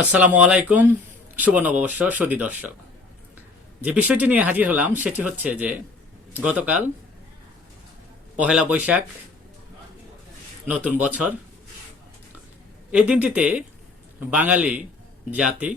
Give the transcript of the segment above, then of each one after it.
আসসালামু আলাইকুম, শুভ নববর্ষ, সুদী দর্শক। যে বিষয়টি নিয়ে হাজির হলাম, সেটি হচ্ছে যে গতকাল পহেলা বৈশাখ, নতুন বছর। এই দিনটিতে বাঙালি জাতি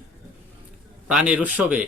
প্রাণের উৎসবে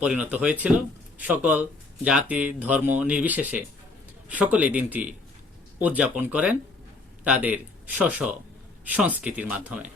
পরিণত হয়েছিল। সকল জাতি, ধর্ম নির্বিশেষে সকলে দিনটি উদযাপন করেন তাদের স্ব সংস্কৃতির মাধ্যমে।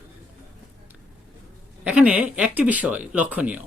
এখানে একটি বিষয় লক্ষণীয়।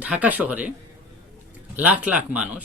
ঢাকা শহরে লাখ লাখ মানুষ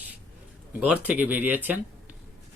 ঘর থেকে বেরিয়েছেন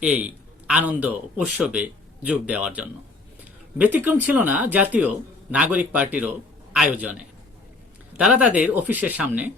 এই আনন্দ উৎসবে যোগ দেওয়ার জন্য। ব্যতিক্রম ছিল না জাতীয় নাগরিক পার্টিরও আয়োজনে। তারা তাদের অফিসের সামনে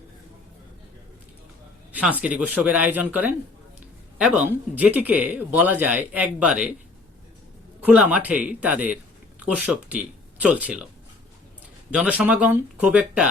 সাংস্কৃতিক উৎসবের আয়োজন করেন এবং যেটিকে বলা যায় একবারে খোলা মাঠেই তাদের উৎসবটি চলছিল। জনসমাগম খুব একটা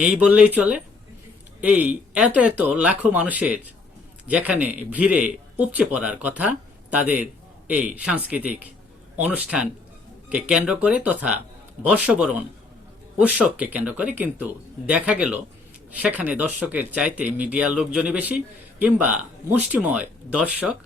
নেই বললেই চলে। এই এত এত লাখো মানুষের যেখানে ভিড়ে উপচে পড়ার কথা, তাদের এই সাংস্কৃতিক অনুষ্ঠানকে কেন্দ্র করে তথা বর্ষবরণ উৎসবকে কেন্দ্র করে কিন্তু দেখা গেল, সেখানে দর্শকের চাইতে মিডিয়ার লোকজনই বেশি কিংবা মুষ্টিময় দর্শক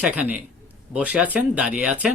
সেখানে বসে আছেন, দাঁড়িয়ে আছেন,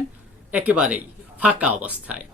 একেবারেই ফাঁকা অবস্থায়।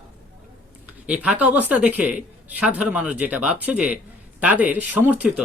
এই ফাঁকা অবস্থা দেখে সাধারণ মানুষ যেটা ভাবছে যে তাদের সমর্থিত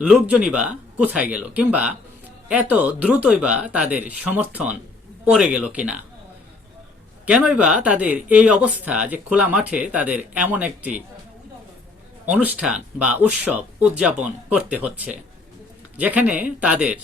লোকজনই বা কোথায় গেল কিংবা এত দ্রুতই বা তাদের সমর্থন পড়ে গেল কিনা? কেনই বা তাদের এই অবস্থা যে খোলা মাঠে তাদের এমন একটি অনুষ্ঠান বা উৎসব উদযাপন করতে হচ্ছে, যেখানে তাদের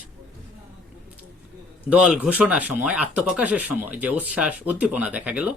দল ঘোষণার সময়, আত্মপ্রকাশের সময় যে উচ্ছ্বাস, উদ্দীপনা দেখা গেল,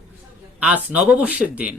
আজ নববর্ষের দিন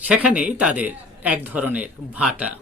সেখানেই তাদের এক ধরনের ভাটা।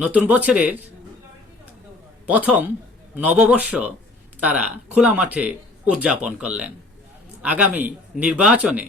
নতুন বছরের প্রথম নববর্ষ তারা খোলা মাঠে উদযাপন করলেন। আগামী নির্বাচনে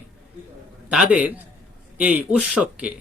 তাদের এই উৎসবকে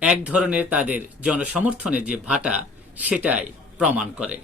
এক ধরনের তাদের জনসমর্থনের যে ভাটা, সেটাই প্রমাণ করে।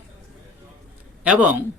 এবং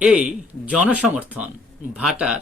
এই জনসমর্থন ভাটার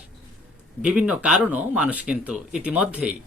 বিভিন্ন কারণও মানুষ কিন্তু ইতিমধ্যেই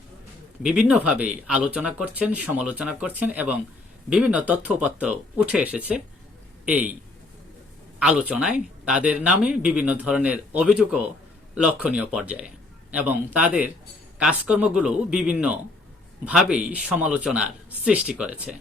বিভিন্নভাবে আলোচনা করছেন, সমালোচনা করছেন এবং বিভিন্ন তথ্যপত্র উঠে এসেছে এই আলোচনায়। তাদের নামে বিভিন্ন ধরনের অভিযোগও লক্ষণীয় পর্যায়ে এবং তাদের কাজকর্মগুলো বিভিন্নভাবেই সমালোচনার সৃষ্টি করেছে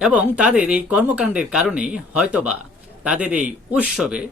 এবং তাদের এই কর্মকাণ্ডের কারণেই হয়তোবা তাদের এই উৎসবে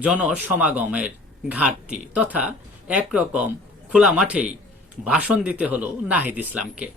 জনসমাগমের ঘাটতি তথা একরকম খোলা মাঠেই ভাষণ দিতে হলো নাহিদ ইসলামকে,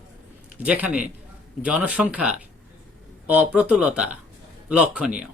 যেখানে জনসংখ্যার অপ্রতুলতা লক্ষণীয়।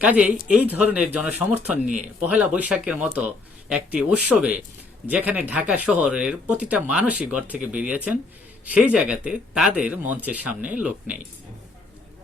কাজেই এই ধরনের জনসমর্থন নিয়ে পহেলা বৈশাখের মতো একটি উৎসবে, যেখানে ঢাকা শহরের প্রতিটা মানুষই ঘর থেকে বেরিয়েছেন, সেই জায়গাতে তাদের মঞ্চের সামনে লোক নেই।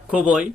খুবই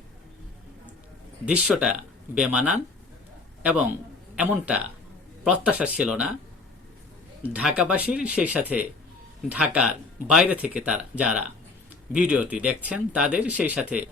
দৃশ্যটা বেমানান এবং এমনটা প্রত্যাশা ছিল না। ঢাকাবাসীর সেই সাথে ঢাকার বাইরে থেকে তারা, যারা ভিডিওটি দেখছেন, তাদের সেই সাথে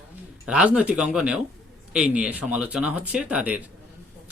রাজনৈতিক অঙ্গনেও এই নিয়ে সমালোচনা হচ্ছে। তাদের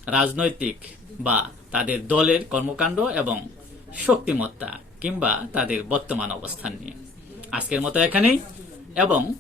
রাজনৈতিক বা তাদের দলের কর্মকাণ্ড এবং শক্তিমত্তা কিংবা তাদের বর্তমান অবস্থান নিয়ে। আজকের মতো এখানেই, এবং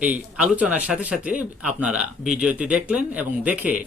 এই আলোচনার সাথে সাথে আপনারা ভিডিওটি দেখলেন এবং দেখে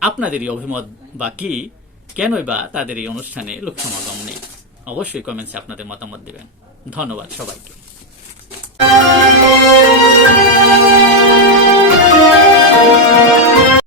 আপনাদেরই অভিমত বা কি কেনই বা তাদের এই অনুষ্ঠানে লোক সমাগম নেই? অবশ্যই কমেন্টসে আপনাদের মতামত দেবেন। ধন্যবাদ সবাইকে।